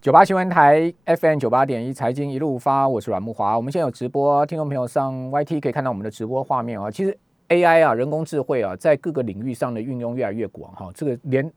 九八新闻台 FM 九八点一财经一路发，我是阮木华。我们现在有直播，听众朋友上 YT 可以看到我们的直播画面啊。其实 AI 啊，人工智慧啊，在各个领域上的运用越来越广哈。这个连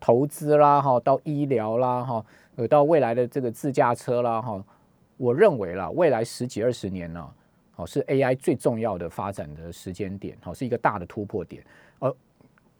投资啦哈，到医疗啦哈，呃，到未来的这个自驾车啦哈，我认为啦，未来十几二十年呢，好是 AI 最重要的发展的时间点，好是一个大的突破点。呃，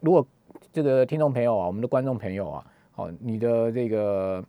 如果这个听众朋友啊，我们的观众朋友啊，好，你的这个。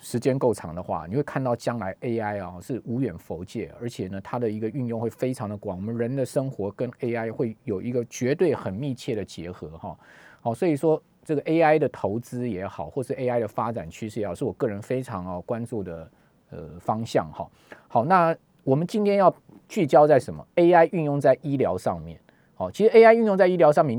时间够长的话，你会看到将来 AI 啊是无远佛界，而且呢，它的一个运用会非常的广。我们人的生活跟 AI 会有一个绝对很密切的结合哈。好，所以说这个 AI 的投资也好，或是 AI 的发展趋势也好，是我个人非常哦关注的呃方向哈。好，那我们今天要聚焦在什么？AI 运用在医疗上面。好，其实 AI 运用在医疗上面已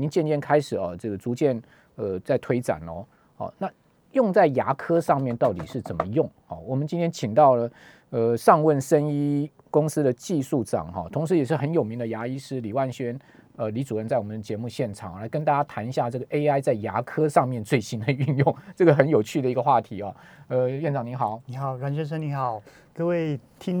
经渐渐开始哦，这个逐渐呃在推展哦。好，那。用在牙科上面到底是怎么用？好，我们今天请到了呃上问生医公司的技术长哈，同时也是很有名的牙医师李万轩，呃李主任在我们节目现场来跟大家谈一下这个 AI 在牙科上面最新的运用，这个很有趣的一个话题哦。呃，院长您好，你好，阮先生你好，各位听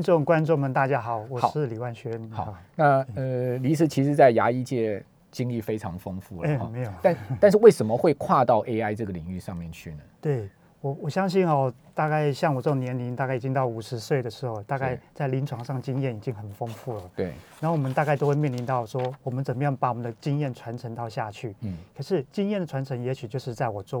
众观众们大家好，我是李万轩。好，那呃李医师其实在牙医界。经历非常丰富了，没有，但但是为什么会跨到 AI 这个领域上面去呢？对我我相信哦，大概像我这种年龄，大概已经到五十岁的时候，大概在临床上经验已经很丰富了。对，然后我们大概都会面临到说，我们怎么样把我们的经验传承到下去？嗯，可是经验的传承，也许就是在我周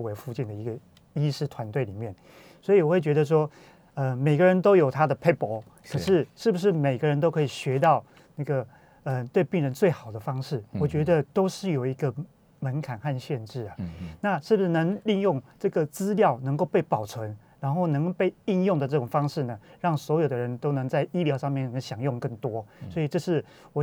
围附近的一个医师团队里面，所以我会觉得说，呃，每个人都有他的 paper，可是是不是每个人都可以学到那个？嗯，对病人最好的方式，我觉得都是有一个门槛和限制啊。那是不是能利用这个资料能够被保存，然后能被应用的这种方式呢？让所有的人都能在医疗上面能享用更多。所以这是我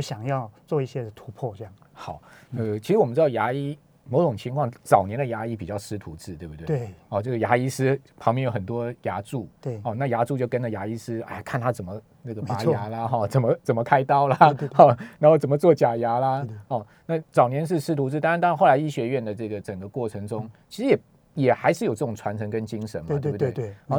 想要做一些突破。这样好，呃，其实我们知道牙医。某种情况，早年的牙医比较师徒制，对不对？对。哦，这个牙医师旁边有很多牙柱。对。哦，那牙柱就跟着牙医师，哎，看他怎么那个拔牙啦，哈，怎么怎么开刀啦，哈，然后怎么做假牙啦，哦，那早年是师徒制，当然，当然后来医学院的这个整个过程中，其实也也还是有这种传承跟精神嘛，对不对？对。哦，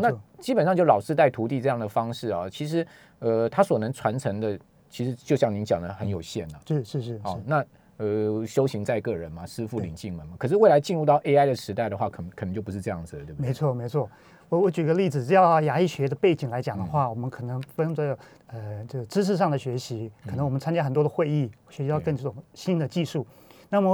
那基本上就老师带徒弟这样的方式啊，其实呃，他所能传承的，其实就像您讲的，很有限啊。是是是。哦，那。呃，修行在个人嘛，师傅领进门嘛。可是未来进入到 AI 的时代的话，可能可能就不是这样子了，对不对？没错，没错。我我举个例子，只要牙医学的背景来讲的话，我们可能分着呃，这个知识上的学习，可能我们参加很多的会议，学习到更这种新的技术。那么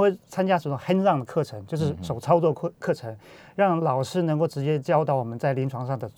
会参加这种 hands-on 的课程，就是手操作课课程，让老师能够直接教导我们在临床上的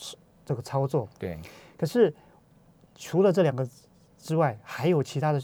这个操作。对。可是除了这两个之外，还有其他的。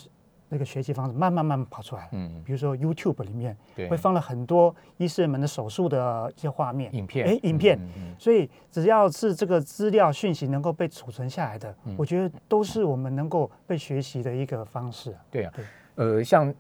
那个学习方式慢慢慢慢跑出来，嗯，比如说 YouTube 里面会放了很多医生们的手术的一些画面、影片，哎，影片，所以只要是这个资料讯息能够被储存下来的，我觉得都是我们能够被学习的一个方式。对啊，对。呃，像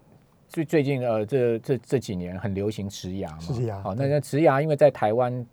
最最近呃这这这几年很流行植牙嘛，植牙，好，那那植牙因为在台湾。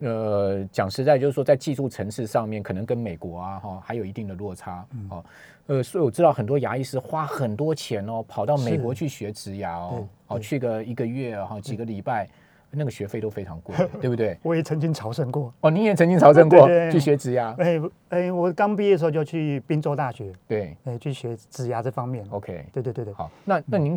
呃，讲实在，就是说，在技术层次上面，可能跟美国啊，哈，还有一定的落差，哦，呃，所以我知道很多牙医师花很多钱哦，跑到美国去学植牙哦，哦，去个一个月哈，几个礼拜，那个学费都非常贵，对不对？我也曾经朝圣过，哦，你也曾经朝圣过 去学植牙？哎哎，我刚毕业的时候就去宾州大学，对，哎，去学植牙这方面。OK，对对对对。好，那那您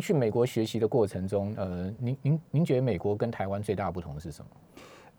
去美国学习的过程中，呃，您您您觉得美国跟台湾最大的不同是什么？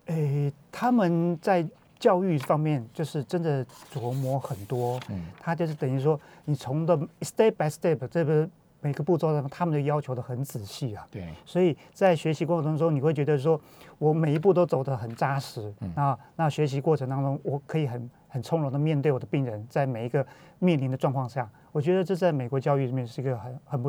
诶，他们在教育方面就是真的琢磨很多，嗯，他就是等于说，你从的 step by step 这个每个步骤上，他们的要求的很仔细啊，对，所以在学习过程当中，你会觉得说我每一步都走得很扎实，嗯，那那学习过程当中，我可以很很从容的面对我的病人，在每一个面临的状况下，我觉得这在美国教育里面是一个很很不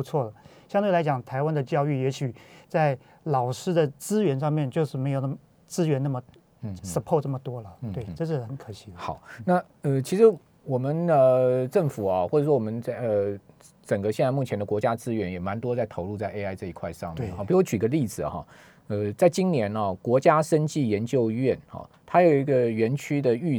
错的。相对来讲，台湾的教育也许在老师的资源上面就是没有那么。资源那么嗯 support 这么多了，对，这是很可惜的。好，那呃，其实我们呃政府啊，或者说我们在呃整个现在目前的国家资源也蛮多在投入在 AI 这一块上面。好，比如我举个例子哈，呃，在今年呢，国家生技研究院哈，它有一个园区的育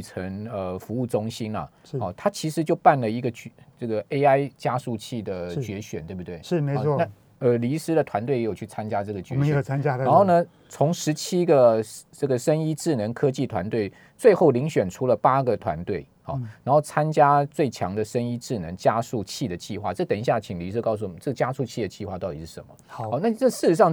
成呃服务中心啊，哦，它其实就办了一个这个 AI 加速器的决选，对不对？是没错。那呃，李医师的团队也有去参加这个决没有参加的。然后呢，从十七个这个生医智能科技团队，最后遴选出了八个团队，好，然后参加最强的生医智能加速器的计划。这等一下，请李医师告诉我们，这个加速器的计划到底是什么？好，那这事实上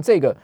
这个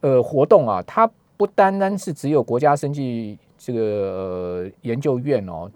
呃活动啊，它不单单是只有国家生技这个研究院哦。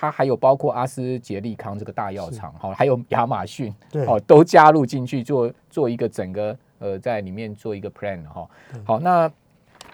它还有包括阿斯捷利康这个大药厂，哈，还有亚马逊，哦，都加入进去做做一个整个呃，在里面做一个 plan 哈。好，那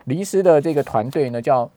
黎斯的这个团队呢，叫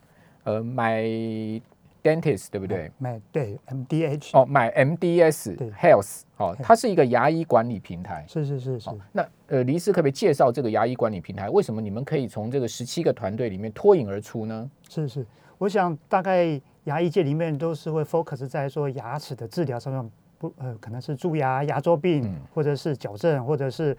呃 My dentist 对不对？买对 MDH 哦，买 MDS Health 哦，它是一个牙医管理平台。是是是是。那呃，黎斯可不可以介绍这个牙医管理平台？为什么你们可以从这个十七个团队里面脱颖而出呢？是是，我想大概。牙医界里面都是会 focus 在说牙齿的治疗上面，不呃可能是蛀牙、牙周病，或者是矫正，或者是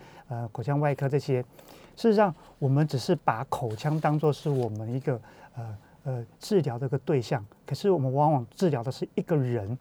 呃口腔外科这些。事实上，我们只是把口腔当做是我们一个呃呃治疗的一个对象，可是我们往往治疗的是一个人。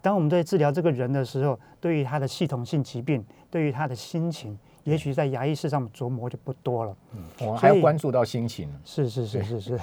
当我们在治疗这个人的时候，对于他的系统性疾病，对于他的心情。也许在牙医师上琢磨就不多了，嗯，我还要关注到心情。是是是是是，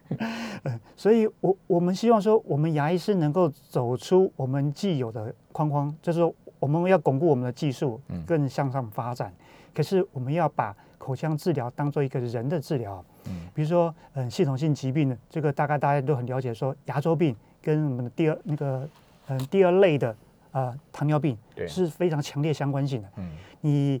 所以我我们希望说，我们牙医师能够走出我们既有的框框，就是说我们要巩固我们的技术，更向上发展。可是我们要把口腔治疗当做一个人的治疗，嗯，比如说嗯系统性疾病的这个大概大家都很了解，说牙周病跟我们的第二那个嗯第二类的。呃，糖尿病是非常强烈相关性的。嗯，你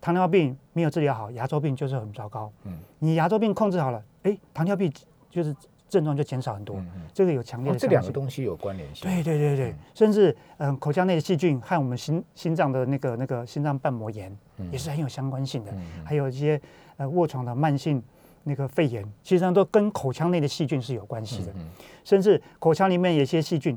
糖尿病没有治疗好，牙周病就是很糟糕。嗯，你牙周病控制好了，哎，糖尿病就是症状就减少很多。嗯这个有强烈的这两个东西有关联性。对对对对，甚至嗯，口腔内的细菌和我们心心脏的那个那个心脏瓣膜炎也是很有相关性的。嗯还有一些呃卧床的慢性那个肺炎，实际上都跟口腔内的细菌是有关系的。嗯，甚至口腔里面有些细菌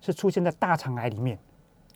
是出现在大肠癌里面。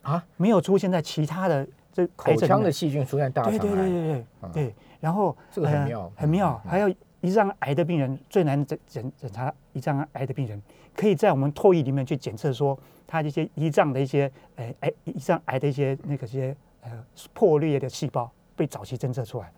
啊，没有出现在其他的这口腔的细菌出现大肠癌，对对对对对对。然后这个很妙，很妙。还有胰脏癌的病人最难检检检查胰脏癌的病人，可以在我们唾液里面去检测说他这些胰脏的一些诶诶胰脏癌的一些那个些呃破裂的细胞被早期侦测出来。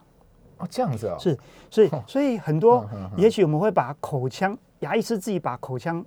哦，这样子啊，是，所以所以很多，也许我们会把口腔牙医师自己把口腔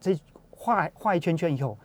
这画画一圈圈以后。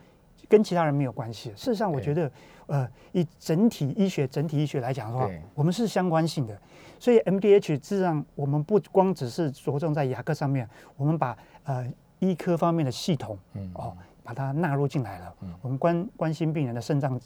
跟其他人没有关系。事实上，我觉得，呃，以整体医学、整体医学来讲的话，我们是相关性的。所以，MDH 实际上我们不光只是着重在牙科上面，我们把呃医科方面的系统，哦，把它纳入进来了。我们关关心病人的肾脏，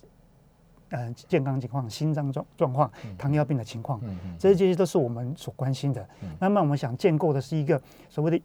呃，健康情况、心脏状状况、糖尿病的情况，这些这些都是我们所关心的。那么，我们想建构的是一个所谓的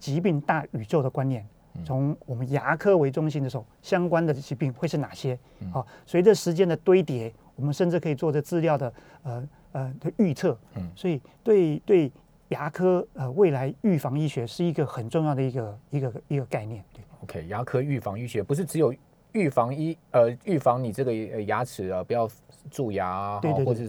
疾病大宇宙的观念。从我们牙科为中心的时候，相关的疾病会是哪些？好，随着时间的堆叠，我们甚至可以做这资料的呃呃的预测。嗯，所以对对牙科呃未来预防医学是一个很重要的一个一个一个概念。对，OK，牙科预防医学不是只有预防医呃预防你这个牙齿啊不要蛀牙啊，或者是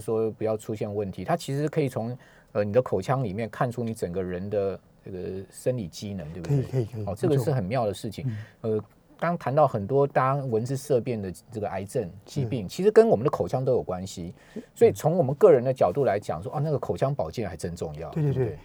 说不要出现问题，它其实可以从呃你的口腔里面看出你整个人的。这个生理机能对不对？可以可以可以。哦，这个是很妙的事情。呃，刚谈到很多当闻之色变的这个癌症疾病，其实跟我们的口腔都有关系。所以从我们个人的角度来讲，说啊，那个口腔保健还真重要。对对对。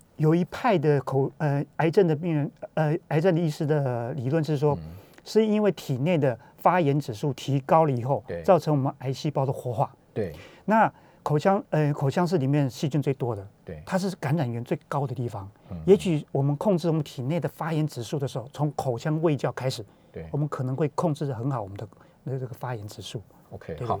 有一派的口呃癌症的病人呃癌症的医师的理论是说，是因为体内的发炎指数提高了以后，造成我们癌细胞的活化。对。那口腔，呃，口腔是里面细菌最多的，对，它是感染源最高的地方。嗯，也许我们控制我们体内的发炎指数的时候，从口腔卫教开始，对，我们可能会控制的很好我们的那这个发炎指数。OK，好，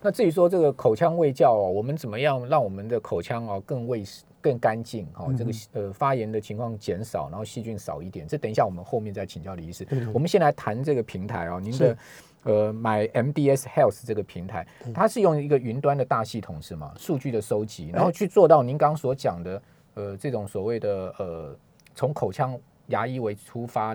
那至于说这个口腔卫教哦，我们怎么样让我们的口腔哦更卫更干净？哦，这个呃发炎的情况减少，然后细菌少一点。这等一下我们后面再请教李医师。我们先来谈这个平台哦，您的。呃，买 MDS Health 这个平台，它是用一个云端的大系统是吗？数据的收集，然后去做到您刚刚所讲的，呃，这种所谓的呃，从口腔牙医为出发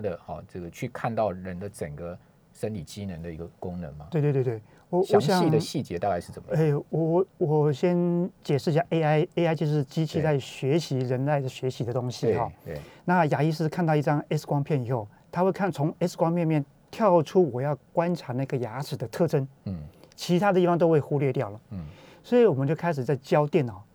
的，哈，这个去看到人的整个生理机能的一个功能吗？对对对对，我详细的细节大概是怎么？哎，我我我先解释一下，AI，AI 就是机器在学习人类的学习的东西哈。对。那牙医是看到一张 X 光片以后，他会看从 X 光片面。跳出我要观察那个牙齿的特征，嗯，其他的地方都会忽略掉了，嗯，所以我们就开始在教电脑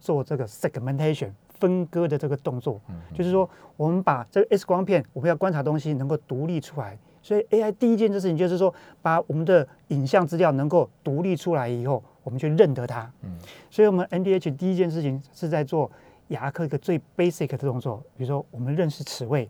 做这个 segmentation 分割的这个动作，嗯就是说我们把这个 X 光片我们要观察东西能够独立出来。所以 AI 第一件事情就是说，把我们的影像资料能够独立出来以后，我们去认得它。嗯，所以我们 NDH 第一件事情是在做牙科一个最 basic 的动作，比如说我们认识齿位，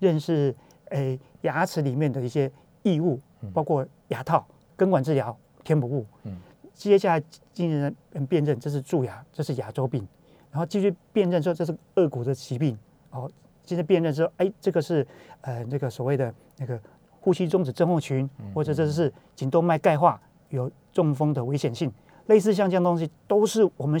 认识诶牙齿里面的一些异物，包括牙套、根管治疗、填补物。嗯，接下来进行辨认，这是蛀牙，这是牙周病，然后继续辨认说这是颚骨的疾病。哦，接着辨认之后，哎，这个是呃那个所谓的那个。呼吸中止症候群，或者这是颈动脉钙化，有中风的危险性，类似像这样东西，都是我们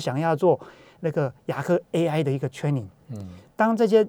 想要做那个牙科 AI 的一个 training。嗯，当这些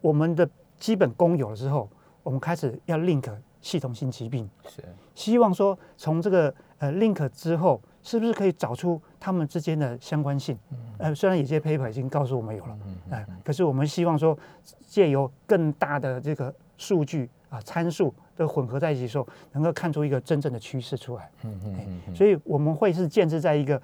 我们的基本功有了之后，我们开始要 link 系统性疾病，是希望说从这个呃 link 之后，是不是可以找出他们之间的相关性？呃，虽然有些 paper 已经告诉我们有了，哎，可是我们希望说借由更大的这个数据啊参数。的混合在一起的时候，能够看出一个真正的趋势出来。嗯嗯嗯。所以我们会是建置在一个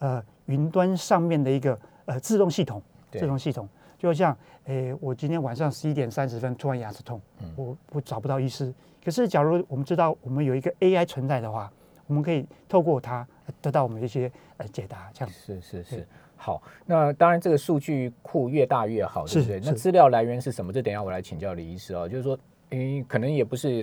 呃云端上面的一个呃自动系统，自动系统就像诶，我今天晚上十一点三十分突然牙齿痛，我我找不到医师。可是假如我们知道我们有一个 AI 存在的话，我们可以透过它得到我们一些呃解答。这样是是是。好，那当然这个数据库越大越好，对不对？那资料来源是什么？这等下我来请教李医师哦，就是说。因为可能也不是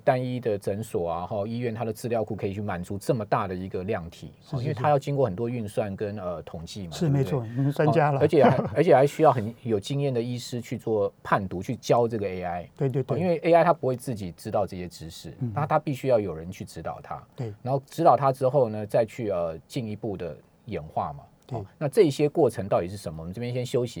单一的诊所啊，哈，医院它的资料库可以去满足这么大的一个量体，因为它要经过很多运算跟呃统计嘛。是没错，你们专家了。而且还 而且还需要很有经验的医师去做判读，去教这个 AI。对对对。因为 AI 它不会自己知道这些知识，那它必须要有人去指导它。对。然后指导它之后呢，再去呃进一步的演化嘛。对。那这些过程到底是什么？我们这边先休息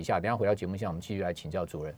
一下，等下回到节目现场，我们继续来请教主任。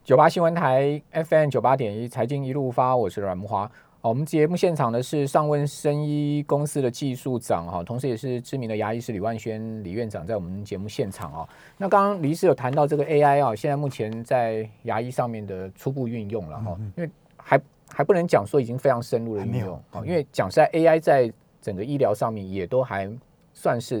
九八新闻台 FM 九八点一财经一路发，我是阮木华。好，我们节目现场的是上问生医公司的技术长哈，同时也是知名的牙医师李万轩李院长，在我们节目现场哦。那刚刚李医师有谈到这个 AI 啊，现在目前在牙医上面的初步运用了哈，因为还还不能讲说已经非常深入的运用啊，因为讲实在 AI 在整个医疗上面也都还算是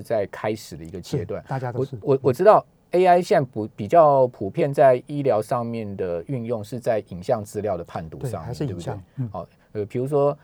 在开始的一个阶段。大家都是我我知道。AI 现在普比较普遍在医疗上面的运用是在影像资料的判读上面，对不对？好，呃，比如说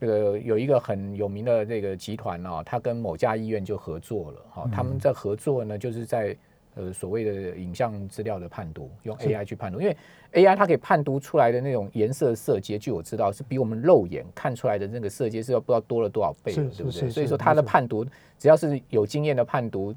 这个有一个很有名的这个集团啊，他跟某家医院就合作了，哈，他们在合作呢，就是在呃所谓的影像资料的判读，用 AI 去判读，因为 AI 它可以判读出来的那种颜色色阶，据我知道是比我们肉眼看出来的那个色阶是要不知道多了多少倍，对不对？所以说它的判读，只要是有经验的判读。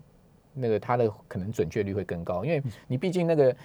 那个它的可能准确率会更高，因为你毕竟那个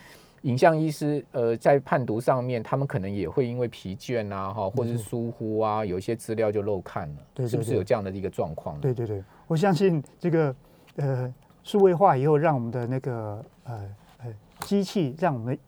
影像医师，呃，在判读上面，他们可能也会因为疲倦啊，哈，或者是疏忽啊，有一些资料就漏看了，对，是不是有这样的一个状况？对对对，我相信这个呃，数位化以后，让我们的那个呃呃机器，让我们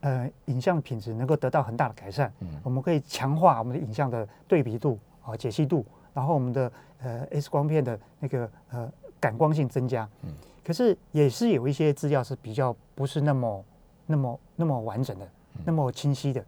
呃影像品质能够得到很大的改善。嗯，我们可以强化我们的影像的对比度啊、解析度，然后我们的呃 X 光片的那个呃感光性增加。嗯。可是也是有一些资料是比较不是那么、那么、那么完整的、那么清晰的。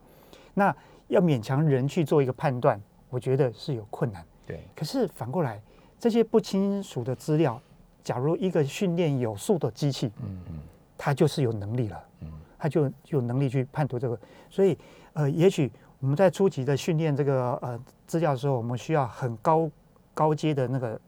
那要勉强人去做一个判断，我觉得是有困难。对。可是反过来，这些不清楚的资料，假如一个训练有素的机器，嗯嗯，它就是有能力了，嗯，它就有能力去判读这个。所以，呃，也许我们在初级的训练这个呃资料的时候，我们需要很高高阶的那个，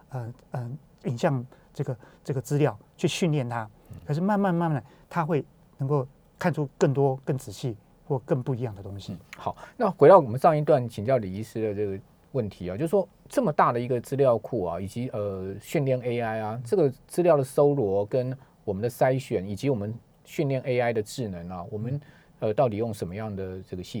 呃呃影像。这个这个资料去训练它，可是慢慢慢慢，它会能够看出更多、更仔细或更不一样的东西。好，那回到我们上一段请教李医师的这个问题啊，就是说这么大的一个资料库啊，以及呃训练 AI 啊，这个资料的搜罗跟我们的筛选，以及我们训练 AI 的智能啊，我们呃到底用什么样的这个系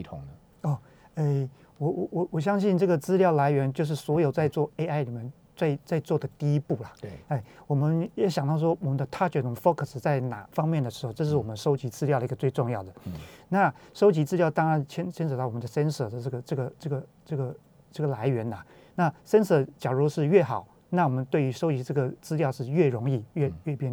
统呢？哦，诶，我我我我相信这个资料来源就是所有在做 AI 里面。在在做的第一步啦，对，哎，我们也想到说，我们的 target focus 在哪方面的时候，这是我们收集资料的一个最重要的。嗯，那收集资料当然牵牵扯到我们的 sensor 的这个这个这个这个这个来源呐。那 sensor 假如是越好，那我们对于收集这个资料是越容易越越便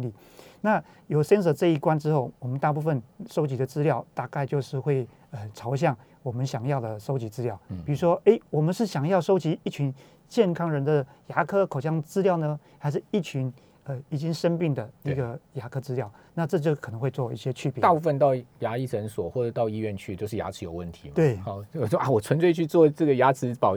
利。那有 sensor 这一关之后，我们大部分收集的资料大概就是会呃朝向我们想要的收集资料。比如说，哎，我们是想要收集一群健康人的牙科口腔资料呢，还是一群？呃，已经生病的一个牙科资料，那这就可能会做一些区别。大部分到牙医诊所或者到医院去，都是牙齿有问题。对，好，我说啊，我纯粹去做这个牙齿保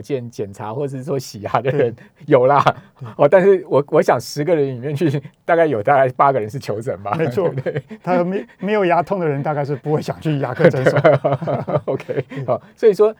健检查，或者是做洗牙的人有啦。哦，但是我我想十个人里面去，大概有大概八个人是求诊吧。没错，对，他没没有牙痛的人，大概是不会想去牙科诊所。OK，好，所以说。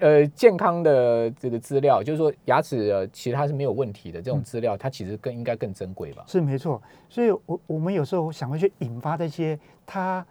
呃，健康的这个资料，就是说牙齿其实它是没有问题的，这种资料它其实更应该更珍贵吧？是没错，所以我我们有时候想会去引发这些他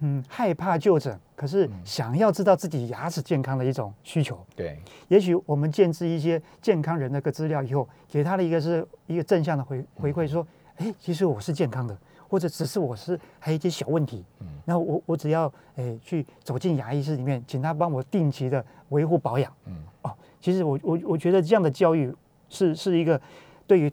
嗯害怕就诊，可是想要知道自己牙齿健康的一种需求。对，也许我们建置一些健康人的个资料以后，给他的一个是一个正向的回回馈，说，哎，其实我是健康的。或者只是我是还有一些小问题，嗯，那我我只要诶去走进牙医室里面，请他帮我定期的维护保养，嗯，哦，其实我我我觉得这样的教育是是一个对于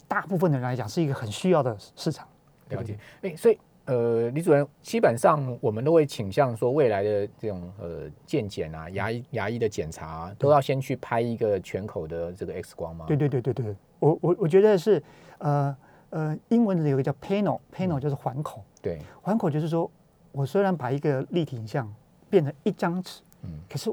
大部分的人来讲是一个很需要的市场。了解，哎，所以呃，李主任基本上我们都会倾向说，未来的这种呃健检啊，牙医牙医的检查都要先去拍一个全口的这个 X 光吗？对对对对对，我我我觉得是呃。呃，英文里有个叫 panel，panel 就是环口。对，环口就是说，我虽然把一个立体影像变成一张纸，嗯，可是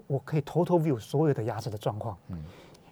我可以 total view 所有的牙齿的状况。嗯，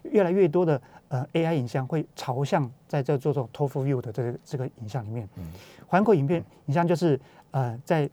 越来越多的呃 AI 影像会朝向在这做这种 total view 的这个这个影像里面。嗯，环口影片影像就是呃在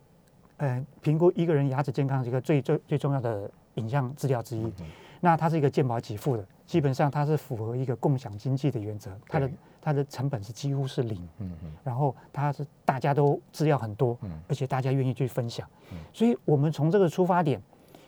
呃评估一个人牙齿健康的一个最最最重要的影像资料之一。那它是一个健保给付的，基本上它是符合一个共享经济的原则。它的它的成本是几乎是零，嗯嗯，然后它是大家都资料很多，嗯，而且大家愿意去分享，嗯，所以我们从这个出发点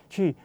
去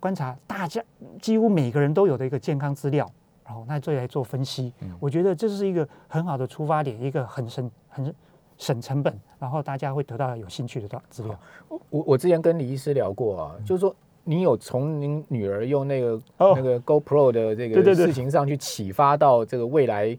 观察大家几乎每个人都有的一个健康资料，然后那再来做分析，嗯，我觉得这是一个很好的出发点，一个很省很省成本，然后大家会得到有兴趣的资料。我我之前跟李医师聊过啊，就是说你有从您女儿用那个那个 GoPro 的这个事情上去启发到这个未来。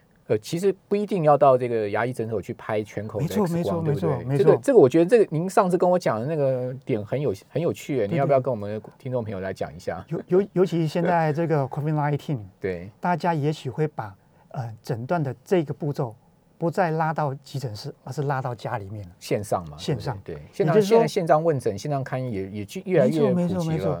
呃，其实不一定要到这个牙医诊所去拍全口的 X 光，对不对？这个这个，我觉得这个您上次跟我讲的那个点很有很有趣，你要不要跟我们听众朋友来讲一下？尤尤 尤其现在这个 COVID-19，对，大家也许会把呃诊断的这个步骤不再拉到急诊室，而是拉到家里面线上嘛？线上对，现在现在线上问诊、线上看医也也越来越没错没错。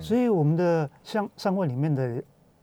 所以我们的上上问里面的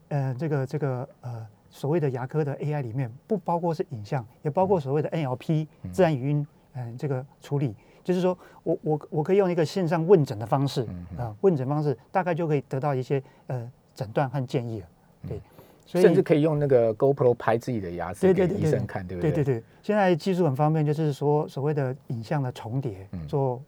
呃这个这个呃。所谓的牙科的 AI 里面不包括是影像，也包括所谓的 NLP 自然语音，嗯，这个处理，就是说我我我可以用一个线上问诊的方式啊，问诊方式大概就可以得到一些呃诊断和建议了，对，甚至可以用那个 GoPro 拍自己的牙齿给医生看，对不对？对对对，现在技术很方便，就是说所谓的影像的重叠做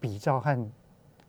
比照和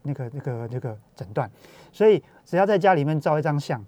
那个那个那个诊断，所以只要在家里面照一张相，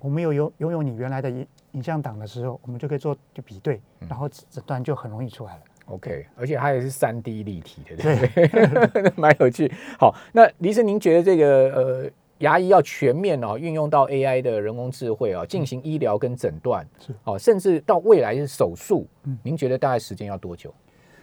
我们有有拥有你原来的影。影像档的时候，我们就可以做就比对，然后诊断就很容易出来了。OK，而且它也是三 D 立体的，对，蛮有趣。好，那李生，您觉得这个呃牙医要全面哦运用到 AI 的人工智慧啊，进行医疗跟诊断，是哦，甚至到未来是手术，嗯，您觉得大概时间要多久？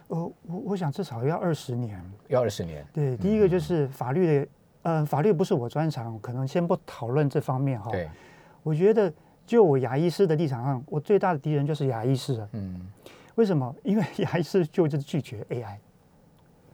呃，我我想至少要二十年，要二十年。对，第一个就是法律的，嗯，法律不是我专长，可能先不讨论这方面哈。对，我觉得。就我牙医师的立场上，我最大的敌人就是牙医师了。嗯，为什么？因为牙医师就是拒绝 AI。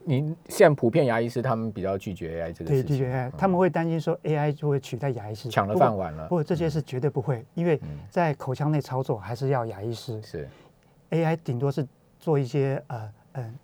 您现在普遍牙医师他们比较拒绝 AI 这个事情。对，拒绝 AI，他们会担心说 AI 就会取代牙医师，抢了饭碗了。不，这些是绝对不会，因为在口腔内操作还是要牙医师。是，AI 顶多是做一些呃嗯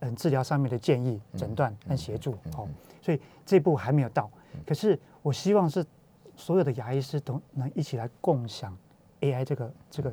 嗯治疗上面的建议、诊断跟协助。哦，所以这步还没有到。可是我希望是。所有的牙医师都能一起来共享 AI 这个这个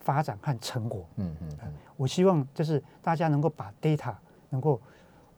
发展和成果。嗯嗯嗯，我希望就是大家能够把 data 能够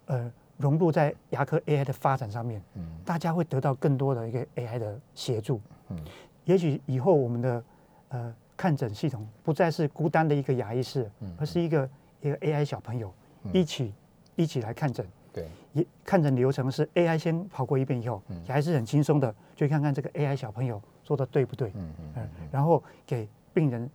呃融入在牙科 AI 的发展上面。嗯，大家会得到更多的一个 AI 的协助。嗯，也许以后我们的呃看诊系统不再是孤单的一个牙医师，而是一个一个 AI 小朋友一起一起来看诊。对，也看诊流程是 AI 先跑过一遍以后，还是很轻松的，就看看这个 AI 小朋友做的对不对，嗯嗯，然后给病人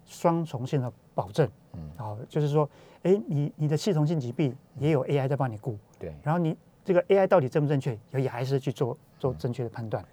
双重性的保证，嗯，好，就是说，哎，你你的系统性疾病也有 AI 在帮你顾，对，然后你这个 AI 到底正不正确，由牙医师去做做正确的判断，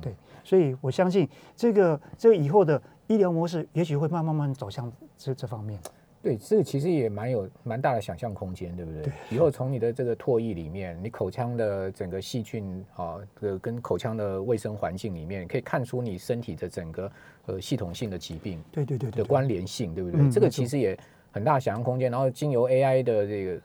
对，所以我相信这个这个以后的医疗模式，也许会慢慢慢走向这这方面。对，这个其实也蛮有蛮大的想象空间，对不对？以后从你的这个唾液里面，你口腔的整个细菌啊，这个跟口腔的卫生环境里面，可以看出你身体的整个呃系统性的疾病，对对对的关联性，对不对？这个其实也很大想象空间。然后经由 AI 的这个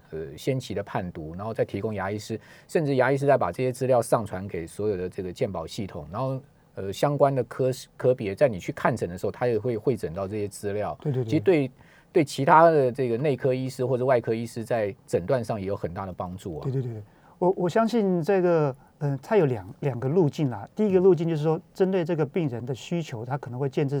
呃先期的判读，然后再提供牙医师，甚至牙医师再把这些资料上传给所有的这个健保系统，然后呃相关的科科别在你去看诊的时候，他也会会诊到这些资料。对对，其实对。对其他的这个内科医师或者外科医师在诊断上也有很大的帮助啊。对对对，我我相信这个，嗯，它有两两个路径啦。第一个路径就是说，针对这个病人的需求，它可能会建置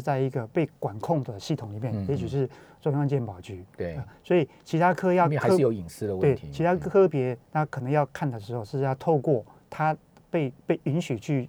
在一个被管控的系统里面，也许是中央健保局。对，所以其他科要还是有隐私的问题。对，其他科别那可能要看的时候，是要透过他被被允许去，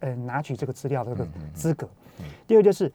呃，拿取这个资料的这个资格。第二就是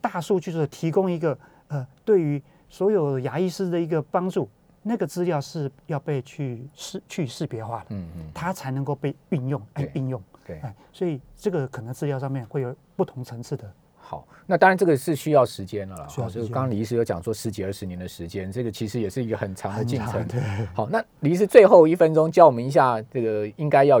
大数据是提供一个。呃，对于所有牙医师的一个帮助，那个资料是要被去识去识别化的，嗯嗯，它才能够被运用、哎应用，对，哎所以这个可能资料上面会有不同层次的。好，那当然这个是需要时间了啦。好，就是刚刚李医师有讲说十几二十年的时间，这个其实也是一个很长的进程。好，那李医师最后一分钟教我们一下这个应该要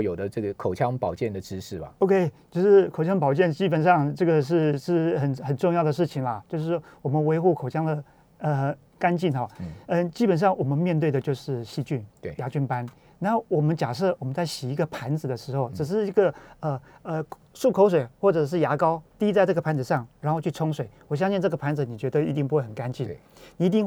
有的这个口腔保健的知识吧。OK，就是口腔保健基本上这个是是很很重要的事情啦，就是说我们维护口腔的呃干净哈。嗯。嗯，基本上我们面对的就是细菌、对牙菌斑。然后我们假设我们在洗一个盘子的时候，只是一个呃呃漱口水或者是牙膏滴在这个盘子上，然后去冲水，我相信这个盘子你觉得一定不会很干净，你一定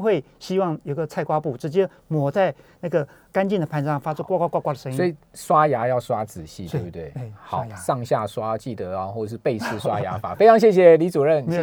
会希望有个菜瓜布直接抹在那个干净的盘子上，发出呱呱呱呱的声音。所以刷牙要刷仔细，对不对？好，上下刷记得啊，或者是背式刷牙法。非常谢谢李主任。